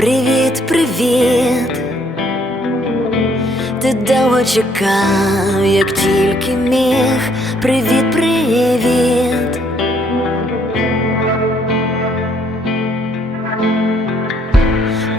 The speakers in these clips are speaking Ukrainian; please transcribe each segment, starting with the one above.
Привіт, привіт. Ти довго чекав, як тільки міг. Привіт, привіт.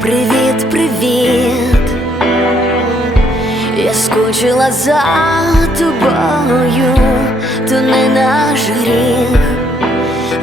Привіт, привіт. Я скучила за тобою, то не наш гріх.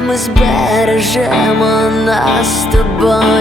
Ми збережемо нас з тобою.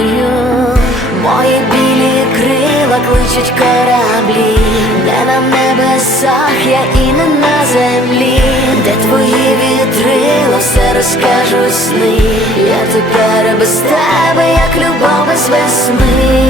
Кличуть кораблі, де на небесах, я і не на землі, де твої вітрила, все розкажуть сни. Я тепер без тебе, як любов без весни.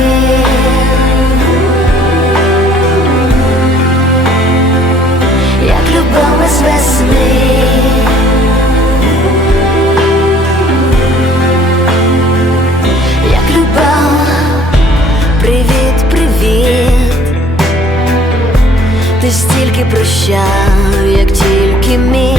Стільки як тільки міг.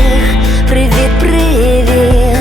Привіт, привіт.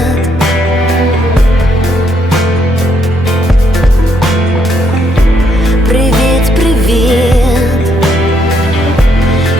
Привіт, привіт.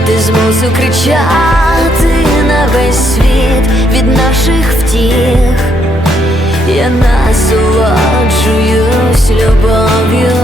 Ти змусив кричати на весь світ від наших втіх. Я насолоджуюсь любов'ю.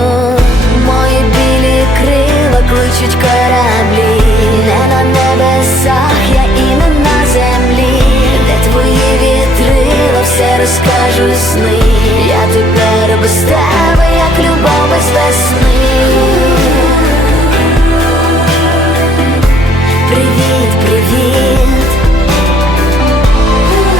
Мої білі крила кличуть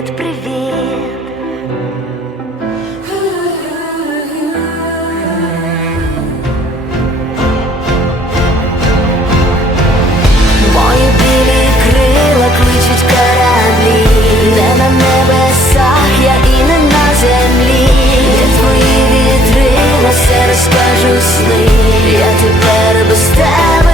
Привіт, привіт.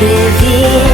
Привіт,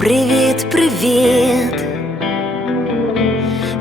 Привіт, привіт.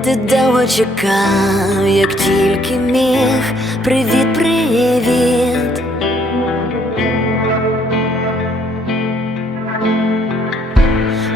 Ти довго чекав, як тільки міг. Привіт, привіт.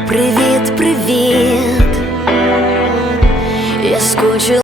Привіт, привіт. Я скучила.